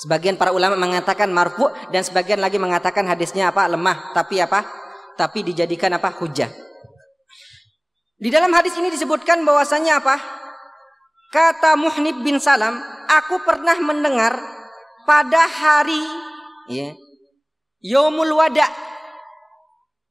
Sebagian para ulama mengatakan marfu dan sebagian lagi mengatakan hadisnya apa lemah. Tapi apa? Tapi dijadikan apa hujah. Di dalam hadis ini disebutkan bahwasanya apa? Kata Muhnib bin Salam, aku pernah mendengar pada hari ya, Yomul Wada.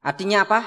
Artinya apa?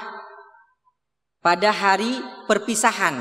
Pada hari perpisahan.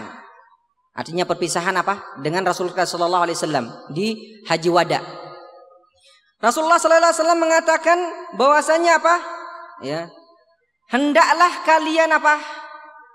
Artinya perpisahan apa? Dengan Rasulullah Sallallahu Alaihi Wasallam di Haji Wada. Rasulullah Sallallahu Alaihi Wasallam mengatakan bahwasanya apa? Ya, hendaklah kalian apa?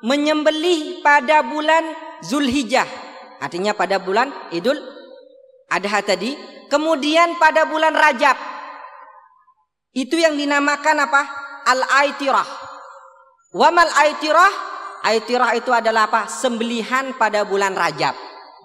Menyembelih pada bulan Zulhijjah Artinya pada bulan Idul Adha tadi, kemudian pada bulan Rajab. Itu yang dinamakan apa? Al-Aitirah. Wamal Aitirah, Aitirah itu adalah apa? Sembelihan pada bulan Rajab.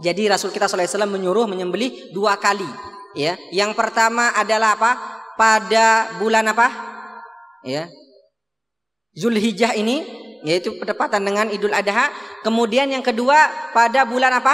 Jadi Rasul kita SAW menyuruh menyembelih dua kali. Ya, yang pertama adalah apa? Pada bulan apa? Ya, Zulhijjah ini yaitu berdepatan dengan Idul Adha. Kemudian yang kedua pada bulan apa?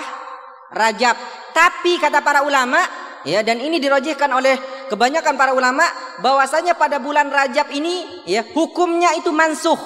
Rajab. Tapi kata para ulama, ya dan ini dirojihkan oleh kebanyakan para ulama bahwasanya pada bulan Rajab ini ya hukumnya itu mansuh.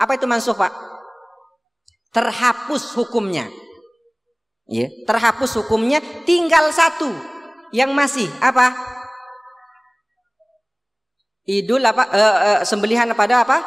Apa itu mansuh, Pak? Terhapus hukumnya. Ya, terhapus hukumnya tinggal satu yang masih apa? Idul apa? E, e, sembelihan pada apa?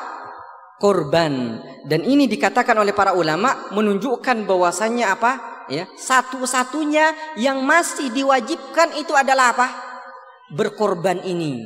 Korban. Dan ini dikatakan oleh para ulama menunjukkan bahwasannya apa? Ya satu-satunya yang masih diwajibkan itu adalah apa? Berkorban ini.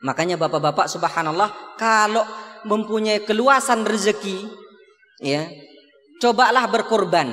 Makanya bapak-bapak subhanallah kalau mempunyai keluasan rezeki ya cobalah berkorban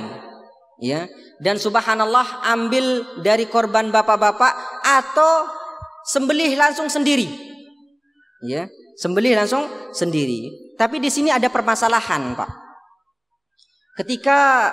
ya. Dan subhanallah ambil dari korban bapak-bapak atau sembelih langsung sendiri ya. Sembelih langsung sendiri tapi di sini ada permasalahan, Pak. Ketika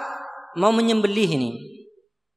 mau menyembelih ini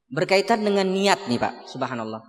berkaitan dengan niat nih, Pak. Subhanallah.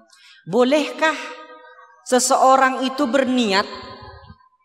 Bolehkah seseorang itu berniat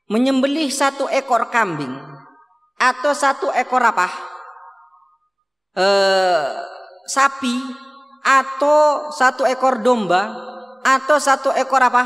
menyembelih satu ekor kambing atau satu ekor apa? Eh, sapi atau satu ekor domba atau satu ekor apa?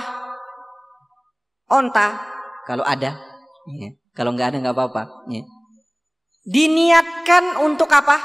Onta kalau ada. Yeah. Kalau nggak ada nggak apa-apa. Ya. Diniatkan untuk apa?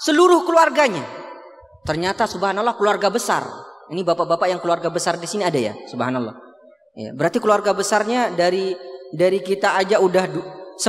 Seluruh keluarganya. Ternyata subhanallah keluarga besar. Ini bapak-bapak yang keluarga besar di sini ada ya, subhanallah. Ya, berarti keluarga besarnya dari dari kita aja udah 10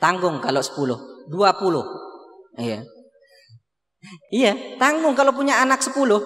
tanggung kalau 10, 20. Iya. Iya, tanggung kalau punya anak 10.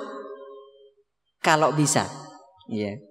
Kalau bisa. Iya.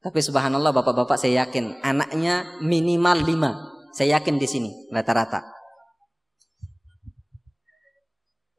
Tapi subhanallah bapak-bapak saya yakin anaknya minimal 5. Saya yakin di sini rata-rata.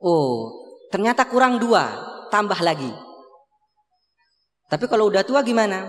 Oh, Ternyata kurang dua, tambah lagi. Tapi kalau udah tua gimana?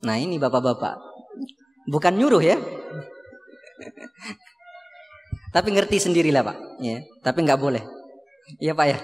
Nah ini bapak-bapak. Bukan nyuruh ya. Tapi ngerti sendirilah pak. Ya, tapi nggak boleh. Iya pak ya.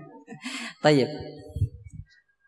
Tayyip.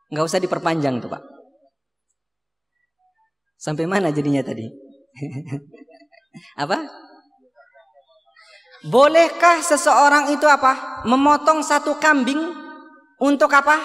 Nggak usah diperpanjang tuh pak. Sampai mana jadinya tadi? Apa? Bolehkah seseorang itu apa? Memotong satu kambing untuk apa?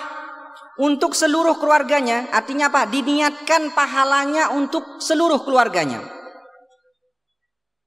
Untuk seluruh keluarganya. Artinya apa? Diniatkan pahalanya untuk seluruh keluarganya.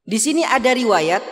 Di sini ada riwayat.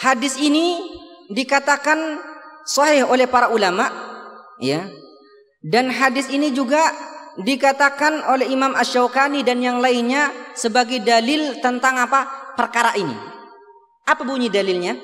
Hadis ini dikatakan sahih oleh para ulama, ya. Dan hadis ini juga dikatakan oleh Imam Ash-Shawqani dan yang lainnya sebagai dalil tentang apa? perkara ini. Apa bunyi dalilnya?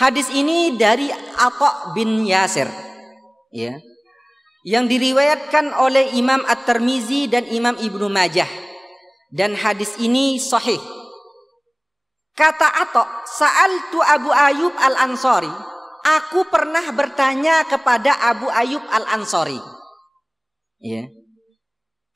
Hadis ini dari Atha bin Yasir. Ya. Yang diriwayatkan oleh Imam At-Tirmizi dan Imam Ibnu Majah. Dan hadis ini sahih. Kata Atha, "Sa'altu Abu Ayyub Al-Ansari." Aku pernah bertanya kepada Abu Ayyub Al-Ansari. Ya.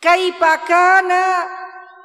Kaifa kana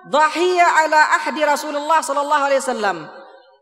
dhahiya ala ahdi Rasulullah sallallahu alaihi wasallam?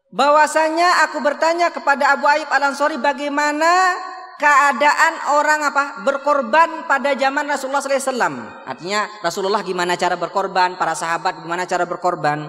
bahwasanya aku bertanya kepada Abu Ayyub Al Ansori bagaimana keadaan orang apa berkorban pada zaman Rasulullah SAW. Artinya Rasulullah gimana cara berkorban, para sahabat gimana cara berkorban.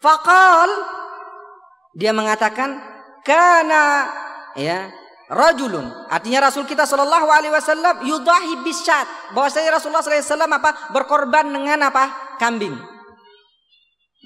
Fakal dia mengatakan karena ya rajulun artinya Rasul kita Shallallahu Alaihi Wasallam yudahi bisyat bahwasanya Rasulullah SAW apa berkorban dengan apa kambing.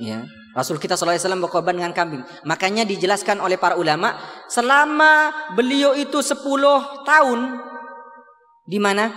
Ya. Rasul kita SAW berkorban dengan kambing. Makanya dijelaskan oleh para ulama, selama beliau itu 10 tahun di mana?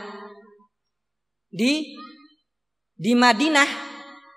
Di di Madinah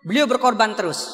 beliau berkorban terus.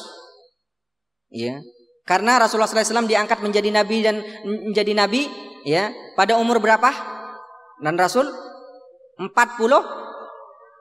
Ya. Karena Rasulullah SAW diangkat menjadi nabi dan menjadi nabi ya pada umur berapa? Dan Rasul 40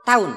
tahun.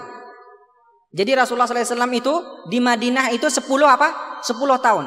Jadi Rasulullah SAW itu di Madinah itu 10 apa? 10 tahun.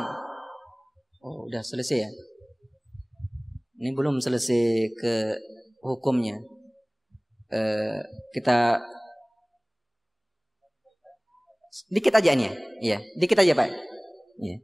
Oh, udah selesai ya? Ini belum selesai ke hukumnya. Uh, kita dikit aja ini ya. Iya, dikit aja, Pak. Iya.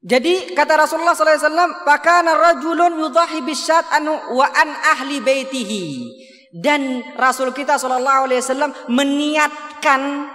Jadi kata Rasulullah SAW, "Pakana rajulun yudhahi bisyat anu wa an ahli baitihi." Dan Rasul kita Wasallam meniatkan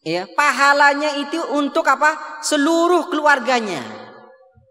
Ya, pahalanya itu untuk apa? Seluruh keluarganya.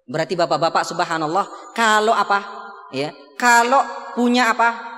Berarti bapak-bapak subhanallah kalau apa? Ya, kalau punya apa?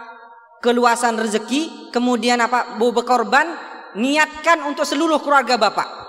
keluasan rezeki, kemudian apa? mau berkorban, niatkan untuk seluruh keluarga bapak.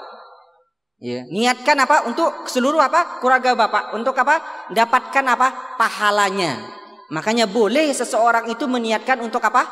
Ya, niatkan apa? Untuk seluruh apa? keluarga bapak. Untuk apa? Dapatkan apa? pahalanya. Makanya boleh seseorang itu meniatkan untuk apa?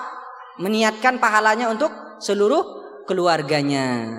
Meniatkan pahalanya untuk seluruh keluarganya.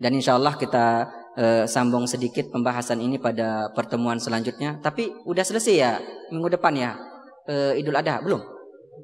Dan insya Allah kita uh, sambung sedikit pembahasan ini pada pertemuan selanjutnya. Tapi udah selesai ya minggu depan ya uh, Idul Adha belum?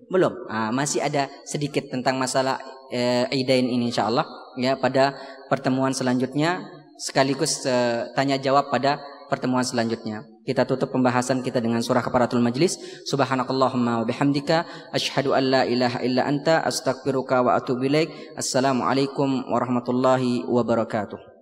Belum. Uh, masih ada sedikit tentang masalah uh, Idain ini insya Allah ya pada pertemuan selanjutnya sekaligus uh, tanya jawab pada pertemuan selanjutnya. Kita tutup pembahasan kita dengan surah kafaratul majlis. Subhanakallahumma wa bihamdika asyhadu an la ilaha illa anta astaghfiruka wa atubu ilaik. Assalamualaikum warahmatullahi wabarakatuh.